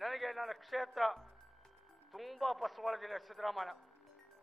ನನಗೆ ನನ್ನ ಕ್ಷೇತ್ರ ತುಂಬ ಬಸವಳದಿದೆ ಸಿದ್ದರಾಮಯ್ಯ.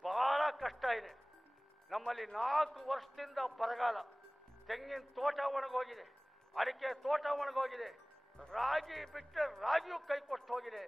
ಬಹಳ ಕಷ್ಟ ಇದೆ. ನಮ್ಮಲ್ಲಿ ನಾಲ್ಕು ವರ್ಷದಿಂದ ಬರಗಾಲ. ತೆಂಗಿನ ತೋಟ ಒಣಗೋಗಿದೆ. ಅಡಿಕೆ ತೋಟ ಒಣಗೋಗಿದೆ. ರಾಗಿ ಬಿಟ್ಟರೆ ರಾಗಿಯೂ ಕೈ ಕೊಟ್ಟು ಹೋಗಿದೆ.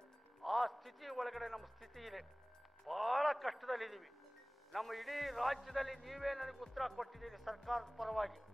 ಆ ಸ್ಥಿತಿ ಒಳಗಡೆ ನಮ್ಮ ಸ್ಥಿತಿ ಇದೆ. ಬಹಳ ಕಷ್ಟದಲ್ಲಿದ್ದೀವಿ. ನಮ್ಮ ಇಡೀ ರಾಜ್ಯದಲ್ಲಿ ನೀವೇ ನನಗೆ ಉತ್ತರ ಕೊಟ್ಟಿದ್ದೀರಿ ಸರ್ಕಾರದ ಪರವಾಗಿ.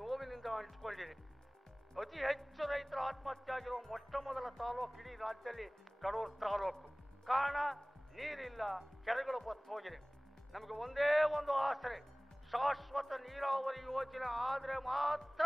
ನೋವಿನಿಂದ ಅಂಟಿಕೊಂಡಿದೆ ಅತಿ ಹೆಚ್ಚು ರೈತರು ಆತ್ಮಹತ್ಯೆ ಆಗಿರುವ ಮೊಟ್ಟ ಮೊದಲ ತಾಲೂಕು ಇಡೀ ರಾಜ್ಯದಲ್ಲಿ ಕಡೂರು ತಾಲೂಕು. ಕಾರಣ, ನೀರಿಲ್ಲ, ಕೆರೆಗಳು ಬತ್ತು ಹೋಗಿದೆ. ನಮಗೆ ಒಂದೇ ಒಂದು ಆಸರೆ, ಶಾಶ್ವತ ನೀರಾವರಿ ಯೋಜನೆ ಆದರೆ ಮಾತ್ರ,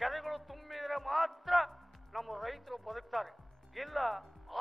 ಕೆರೆಗಳು ತುಂಬಿದರೆ ಮಾತ್ರ ನಮ್ಮ ರೈತರು ಬದುಕ್ತಾರೆ. ಇಲ್ಲ,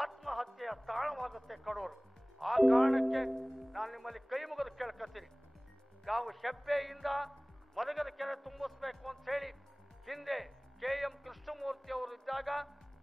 ಆತ್ಮಹತ್ಯೆಯ ತಾಣವಾಗುತ್ತೆ ಕಡೂರು. ಆ ಕಾರಣಕ್ಕೆ ನಾನು ನಿಮ್ಮಲ್ಲಿ ಕೈ ಮುಗಿದು ಕೇಳ್ಕೊತೀನಿ ನಾವು ಹೆಬ್ಬೆಯಿಂದ ಮದಗದ ಕೆರೆ ತುಂಬಿಸ್ಬೇಕು ಅಂತ ಹೇಳಿ ಹಿಂದೆ ಕೆ ಎಂ ಕೃಷ್ಣಮೂರ್ತಿ ಅವರು ಇದ್ದಾಗ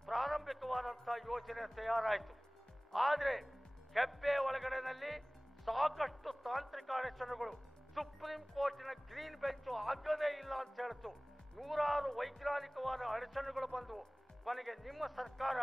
ಪ್ರಾರಂಭಿಕವಾದಂಥ ಯೋಜನೆ ತಯಾರಾಯಿತು. ಆದರೆ ಹೆಬ್ಬೆ ಒಳಗಡೆನಲ್ಲಿ ಸಾಕಷ್ಟು ತಾಂತ್ರಿಕ ಅಡಚಣೆಗಳು, ಸುಪ್ರೀಂ ಕೋರ್ಟಿನ ಗ್ರೀನ್ ಬೆಂಚು ಆಗದೇ ಇಲ್ಲ ಅಂತ ಹೇಳ್ತು. ನೂರಾರು ವೈಜ್ಞಾನಿಕವಾದ ಅಡಚಣೆಗಳು ಬಂದವು. ಕೊನೆಗೆ ನಿಮ್ಮ ಸರ್ಕಾರ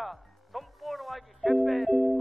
ಸಂಪೂರ್ಣವಾಗಿ ಹೆಬ್ಬೆ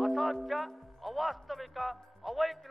ಅಸಾಧ್ಯ, ಅವಾಸ್ತವಿಕ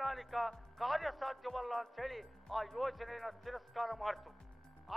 ಅವೈಜ್ಞಾನಿಕ ಕಾರ್ಯಸಾಧ್ಯವಲ್ಲ ಅಂತ ಹೇಳಿ ಆ ಯೋಜನೆಯನ್ನು ತಿರಸ್ಕಾರ ಮಾಡಿತು.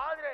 ಆದರೆ